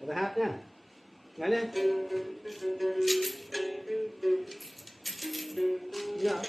With a half now. Got it? Yeah.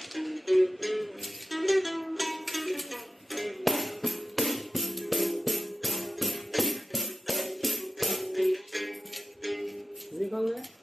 Is?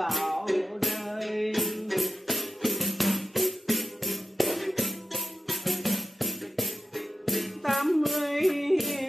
vào đây tám mươi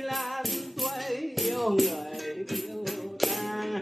là tuổi yêu người yêu ta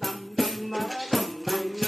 tầm tầm tầm tầm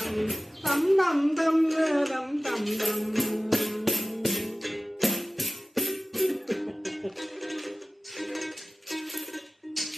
tầm tầm tầm tầm tầm tầm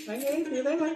Anh ấy từ đấy thôi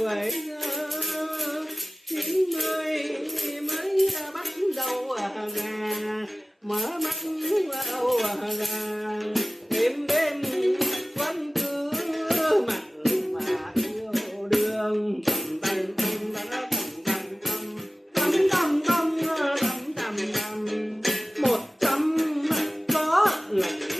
tuổi những nơi mới bắt đầu à, gà mở mắt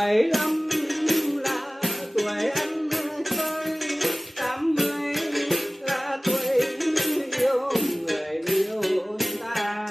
bảy lăm, là tuổi anh tôi tám mươi, là tuổi yêu người yêu ta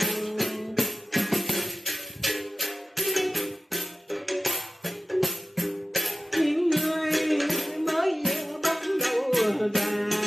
những người mới bắt đầu già.